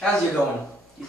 how's it going? You,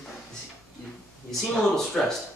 you, you seem a little stressed.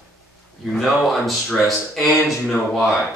You know I'm stressed, and you know why.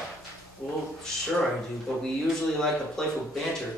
Well, sure I do, but we usually like a playful banter.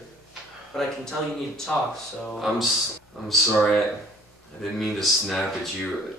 But I can tell you need to talk, so. I'm s- I'm sorry. I, I didn't mean to snap at you.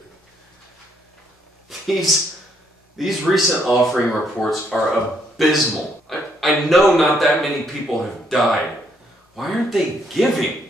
These these recent offering reports are abysmal. I, I know not that many people have died. Why aren't they giving?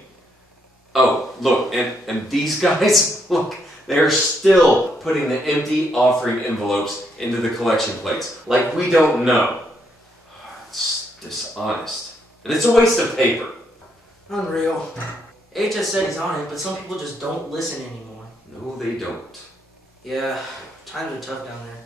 Look, and, and these guys, look, they're still putting the empty offering envelopes into the collection plates. Like we don't know. It's dishonest. And it's a waste of paper. Unreal. HS said he's on it, but some people just don't listen anymore. No, they don't. Yeah, times are tough down there.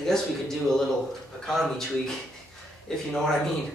I guess we could do a little economy tweak, if you know what I mean.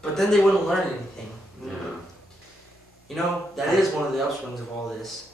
But then they wouldn't learn anything. Yeah. You know, that is one of the upswings of all this.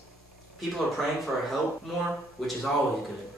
People are praying for our help more, which is always good.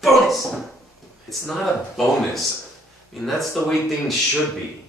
Bonus! It's not a bonus. I mean, that's the way things should be.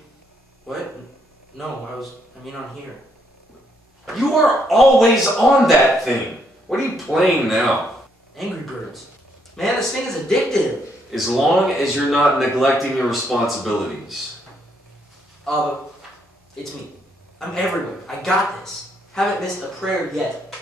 What? No, I was, I mean on here. You are always on that thing. What are you playing now? Angry Birds. Man, this thing is addictive. As long as you're not neglecting your responsibilities. Uh, it's me. I'm everywhere. I got this. Haven't missed a prayer yet.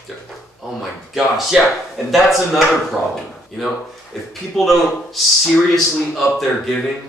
Oh my gosh, yeah, and that's another problem. You know, if people don't seriously up their giving,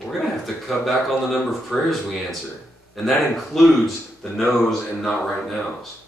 we're gonna have to cut back on the number of prayers we answer. And that includes the no's and not right now's.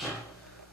Gosh.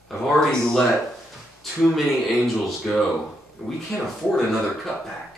I've already let too many angels go. We can't afford another cutback.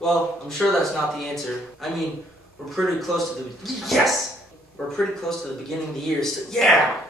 Well, I'm sure that's not the answer. I mean, we're pretty close to the yes. We're pretty close to the beginning of the year. So yeah.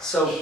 So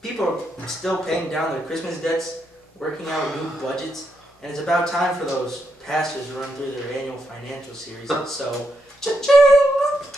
people are still paying down their Christmas debts, working out new budgets, and it's about time for those pastors to run through their annual financial series. so, cha-ching!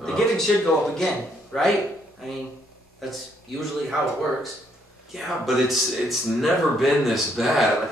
The Uh, giving should go up again, right? I mean, that's usually how it works. Yeah, but it's it's never been this bad.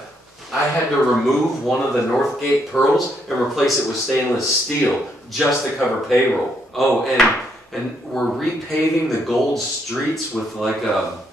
I had to remove one of the Northgate pearls and replace it with stainless steel just to cover payroll. Oh, and and we're repaving the gold streets with like a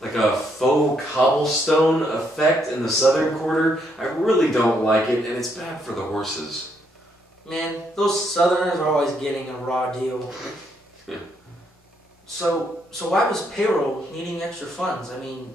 like a faux cobblestone effect in the southern quarter. I really don't like it, and it's bad for the horses. Man, those Southerners are always getting a raw deal. Yeah. So, so why was payroll needing extra funds? I mean,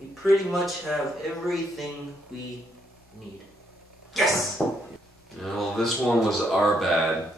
we pretty much have everything we need. Yes. Well, this one was our bad.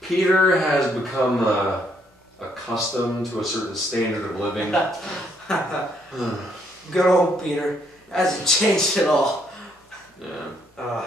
Peter has become uh, accustomed to a certain standard of living. Good old Peter hasn't changed at all. Yeah. Uh,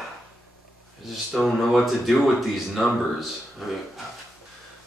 I just don't know what to do with these numbers. I mean,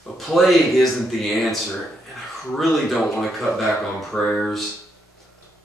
a plague isn't the answer, and I really don't want to cut back on prayers.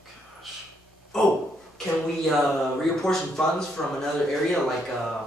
Gosh. oh, can we uh, reapportion funds from another area like uh,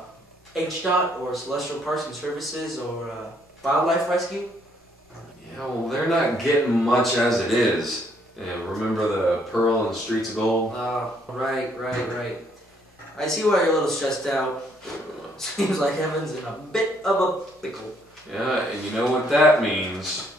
HDOT or Celestial Parks and Services or uh, Wildlife Rescue? Yeah, well, they're not getting much as it is. And remember the pearl and the streets of gold? Uh, right, right, right. I see why you're a little stressed out. Seems like heaven's in a bit of a pickle. Yeah, and you know what that means.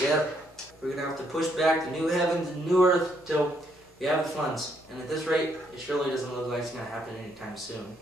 Yep, we're gonna have to push back the new heavens and new earth till we have the funds. And at this rate, it surely doesn't look like it's gonna happen anytime soon.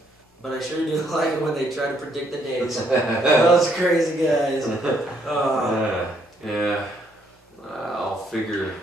But I sure do like it when they try to predict the days. Those crazy guys. Uh, Yeah, yeah. I'll figure.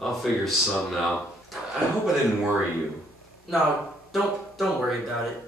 I'll figure something out. I hope I didn't worry you. no, don't don't worry about it.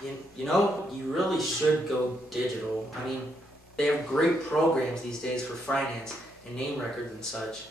You, you know, you really should go digital. I mean, they have great programs these days for finance and name records and such.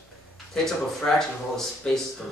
takes up a fraction of all the space the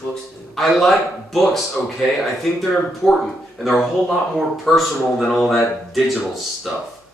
books do. I like books, okay? I think they're important, and they're a whole lot more personal than all that digital stuff.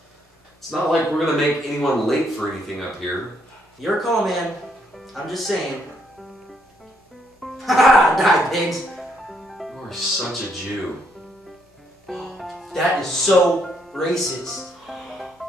It's not like we're gonna make anyone late for anything up here. Your call, man. I'm just saying. Ha Die, pigs! You are such a Jew. That is so racist.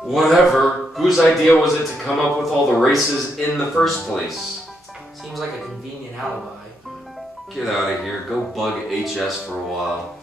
Whatever. Whose idea was it to come up with all the races in the first place? Seems like a convenient alibi. Get out of here. Go bug HS for a while.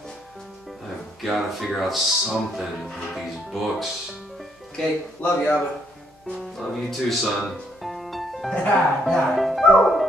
I've got to figure out something with these books. Okay, love you, Abba. Love you too, son.